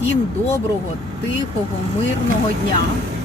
Всім доброго, тихого, мирного дня.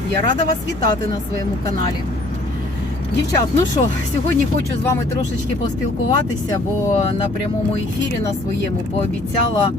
Я рада вас вітати на своєму каналі. Дівчат, ну що, сьогодні хочу з вами трошечки поспілкуватися, бо на прямому ефірі на своєму пообіцяла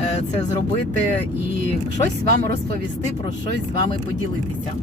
е, це зробити і щось вам розповісти, про щось з вами поділитися.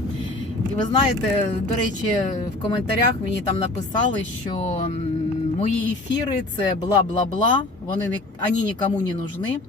І ви знаєте, до речі, в коментарях мені там написали, що мої ефіри це бла-бла-бла, вони ані нікому не нужны.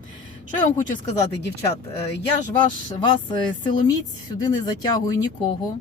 Що я вам хочу сказати, дівчат? Е, Я ж ваш, вас е, силоміць сюди не затягую нікого,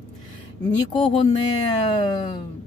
нікого не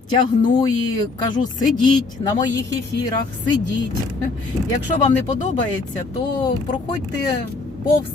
тягну і кажу, сидіть на моїх ефірах, сидіть. Якщо вам не подобається, то проходьте повз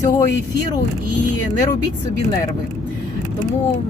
цього ефіру і не робіть собі нерви. Тому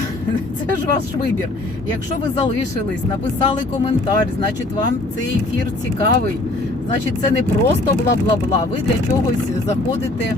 це ж ваш вибір. Якщо ви залишились, написали коментар, значить вам цей ефір цікавий. Значить, це не просто бла-бла-бла. Ви для чогось заходите,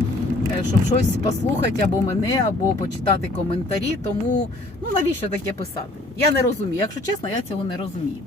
е, щоб щось послухати або мене, або почитати коментарі. Тому ну навіщо таке писати? Я не розумію. Якщо чесно, я цього не розумію.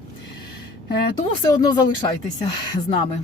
Е, Тому все одно залишайтеся з нами.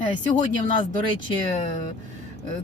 Е, Сьогодні в нас, до речі,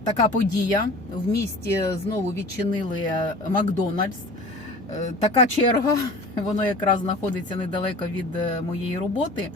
така подія. В місті знову відчинили Макдональдс. Така черга, воно якраз знаходиться недалеко від моєї роботи.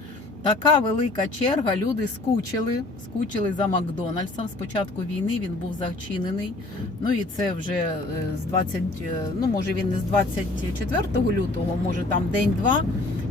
Така велика черга, люди скучили, скучили за Макдональдсом. З початку війни він був зачинений. Ну і це вже е, з 20, е, ну може він не з 24 лютого, може там день-два.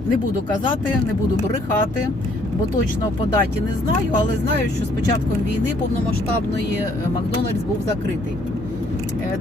Не буду казати, не буду брехати, бо точно по даті не знаю, але знаю, що з початком війни повномасштабної е, Макдональдс був закритий.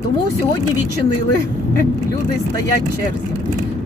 Тому сьогодні відчинили. Люди стоять в черзі.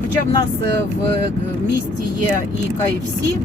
Хоча в нас в місті є і KFC,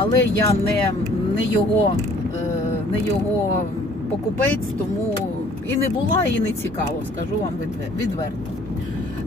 але я не, не, його, е, не його покупець, тому і не була, і не цікаво, скажу вам відверто.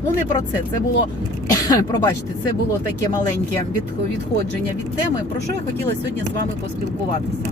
Ну не про це. Це було, пробачте, це було таке маленьке відходження від теми. Про що я хотіла сьогодні з вами поспілкуватися?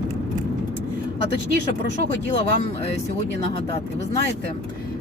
А точніше, про що хотіла вам е, сьогодні нагадати. Ви знаєте,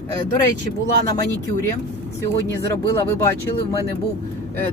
е, до речі, була на манікюрі. Сьогодні зробила, ви бачили, в мене був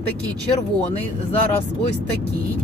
такий червоний, зараз ось такий,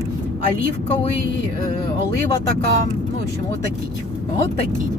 олівковий, е, олива така, ну, в общем, отакий. Отакий.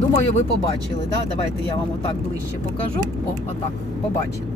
Думаю, ви побачили. Да? Давайте я вам отак ближче покажу. О, отак, побачили.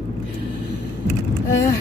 Е,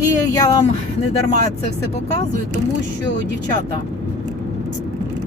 І я вам не дарма це все показую, тому що, дівчата,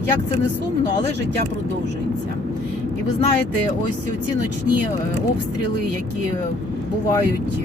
як це не сумно, але життя продовжується. І ви знаєте, ось ці ночні е, обстріли, які бувають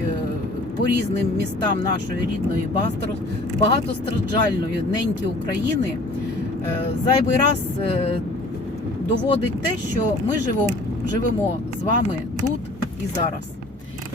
по різним містам нашої рідної багато- багатостраждальної неньки України, е, зайвий раз е, доводить те, що ми живемо, живемо з вами тут і зараз.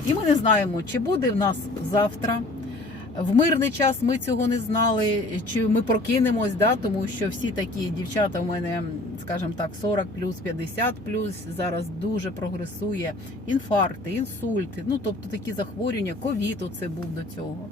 І ми не знаємо, чи буде в нас завтра. В мирний час ми цього не знали, чи ми прокинемось, да, тому що всі такі дівчата у мене, скажімо так, 40 плюс 50 плюс зараз дуже прогресує інфаркти, інсульти, ну тобто такі захворювання, ковід оце був до цього.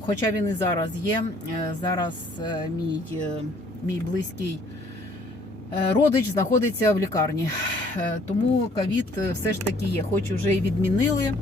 Хоча він і зараз є. Е, Зараз е, мій, е, мій близький родич знаходиться в лікарні. Тому ковід все ж таки є. Хоч вже і відмінили,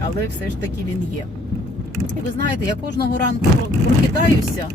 але все ж таки він є. І ви знаєте, я кожного ранку прокидаюся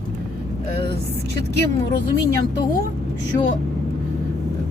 е, з чітким розумінням того, що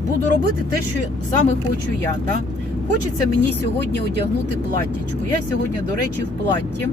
буду робити те, що саме хочу я. Да? Хочеться мені сьогодні одягнути платтячку. Я сьогодні, до речі, в платті.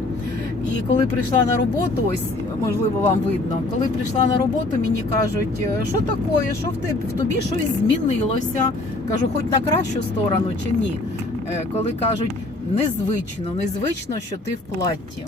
І коли прийшла на роботу, ось можливо вам видно, коли прийшла на роботу, мені кажуть, «Е, що таке, що в тебе в тобі щось змінилося. Кажу, хоч на кращу сторону чи ні. Е, Коли кажуть, незвично, незвично, що ти в платті.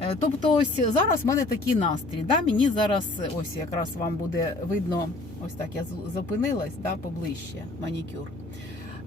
Е, Тобто, ось зараз в мене такий настрій. Да? Мені зараз ось якраз вам буде видно, ось так я зупинилась да, поближче манікюр.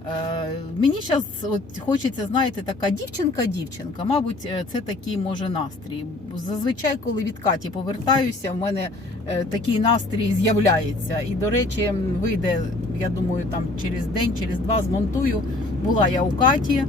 Е, Мені зараз от хочеться, знаєте, така дівчинка-дівчинка. Мабуть, е, це такий може настрій. Зазвичай, коли від Каті повертаюся, в мене е, такий настрій з'являється. І, до речі, вийде, я думаю, там через день, через два змонтую. Була я у Каті,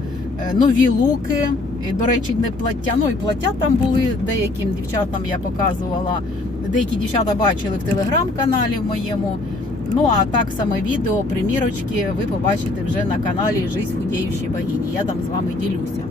нові луки. І, до речі, не плаття, ну і плаття там були деяким дівчатам я показувала. Деякі дівчата бачили в телеграм-каналі в моєму. Ну а так саме відео, примірочки ви побачите вже на каналі Жизнь худіючої богині. Я там з вами ділюся.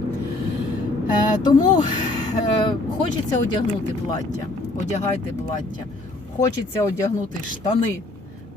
Е, тому е, хочеться одягнути плаття. Одягайте плаття. Хочеться одягнути штани.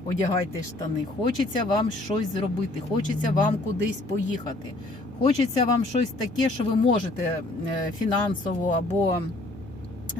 одягайте штани. Хочеться вам щось зробити, хочеться вам кудись поїхати. Хочеться вам щось таке, що ви можете е, фінансово або,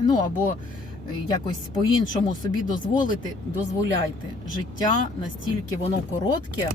ну, або якось по-іншому собі дозволити, дозволяйте. Життя настільки воно коротке,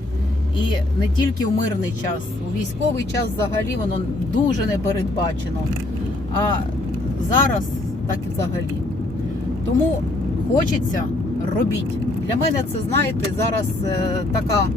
і не тільки в мирний час, у військовий час взагалі воно дуже непередбачено. А зараз так і взагалі. Тому хочеться робіть. Для мене це, знаєте, зараз е, така,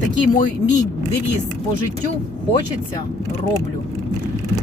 такий мой, мій девіз по життю хочеться, роблю.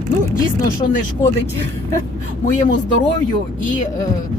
Ну, дійсно, що не шкодить моєму здоров'ю і е, е,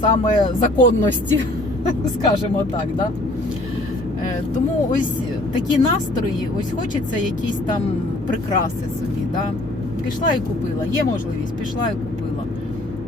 саме законності, скажімо так. Да? Е, Тому ось такі настрої, ось хочеться якісь там прикраси собі. Да? Пішла і купила. Є можливість, пішла і купила.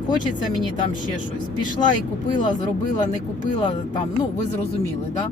Хочеться мені там ще щось. Пішла і купила, зробила, не купила там. Ну, ви зрозуміли, да?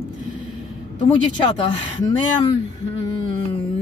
Тому, дівчата, не,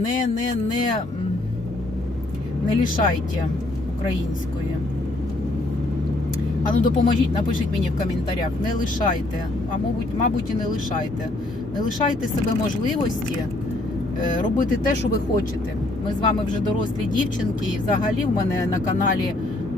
не, не, не, не лишайте української. А ну допоможіть, напишіть мені в коментарях. Не лишайте, а мабуть, мабуть, і не лишайте. Не лишайте себе можливості е, робити те, що ви хочете. Ми з вами вже дорослі дівчинки, і взагалі в мене на каналі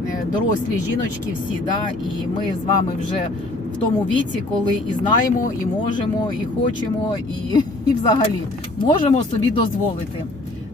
е, дорослі жіночки всі, да, і ми з вами вже в тому віці, коли і знаємо, і можемо, і хочемо, і, і взагалі можемо собі дозволити.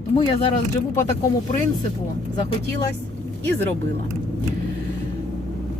Тому я зараз живу по такому принципу, захотілась і зробила.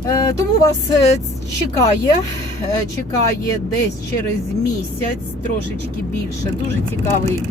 Е, Тому вас е, чекає, е, чекає десь через місяць, трошечки більше. Дуже цікавий,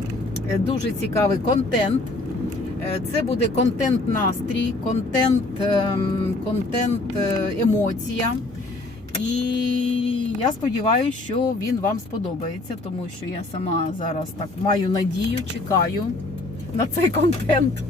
дуже цікавий контент. Це буде контент настрій, контент, ем, контент е, емоція. І я сподіваюся, що він вам сподобається, тому що я сама зараз так маю надію, чекаю на цей контент.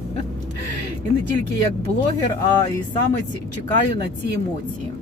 І не тільки як блогер, а і саме чекаю на ці емоції.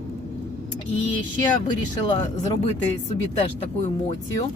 І ще вирішила зробити собі теж таку емоцію.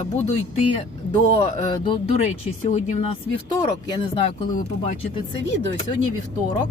Е, Буду йти до, е, до, до речі, сьогодні в нас вівторок. Я не знаю, коли ви побачите це відео. Сьогодні вівторок.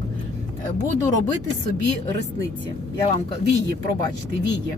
Е, Буду робити собі ресниці. Я вам вії, пробачте, вії.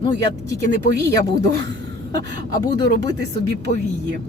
Ну, я тільки не повія буду, а буду робити собі повії.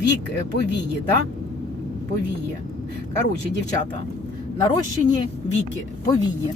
Вік повії, да? Повії. Коротше, дівчата, нарощені віки, повії.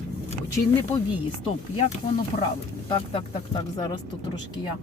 Чи не повії? Стоп, як воно правильно? Так, так, так, так. Зараз тут трошки я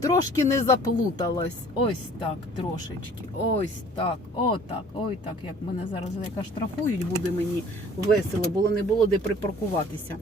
трошки не заплуталась. Ось так, трошечки. Ось так, отак, ой так. Як мене зараз яка штрафують, буде мені весело, було не було де припаркуватися.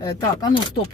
Е, Так, а ну стоп,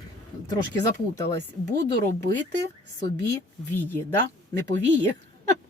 трошки заплуталась. Буду робити собі вії, да? Не повії,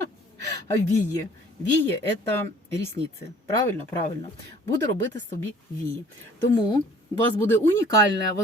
а вії. Вії це рісниці. Правильно? Правильно. Буду робити собі вії. Тому у вас буде унікальна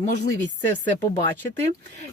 можливість це все побачити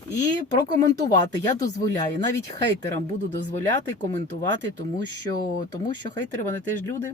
і прокоментувати. Я дозволяю. Навіть хейтерам буду дозволяти коментувати, тому що, тому що хейтери вони теж люди,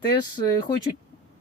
теж е, хочуть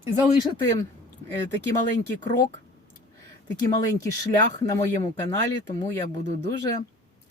залишити е, такий маленький крок, такий маленький шлях на моєму каналі, тому я буду дуже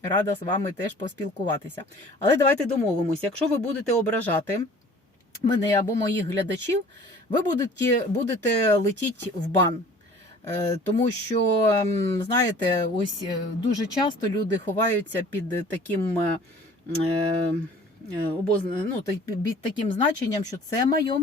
рада з вами теж поспілкуватися. Але давайте домовимось, якщо ви будете ображати мене або моїх глядачів, ви будете, будете летіти в бан. Е, Тому що, знаєте, ось е, дуже часто люди ховаються під таким е, ну, під таким значенням, що це моє,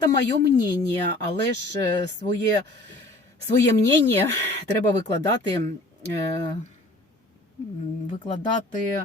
це моє мнення, але ж своє, своє мнення треба викладати. Викладати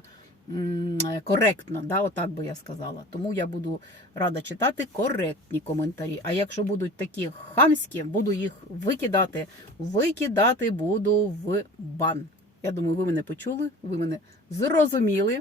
коректно, да, отак би я сказала. Тому я буду рада читати коректні коментарі. А якщо будуть такі хамські, буду їх викидати. Викидати буду в бан. Я думаю, ви мене почули, ви мене зрозуміли.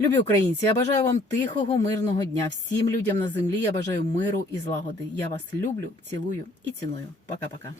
Любі українці, я бажаю вам тихого, мирного дня. Всім людям на землі я бажаю миру і злагоди. Я вас люблю, цілую і ціную. Пока-пока.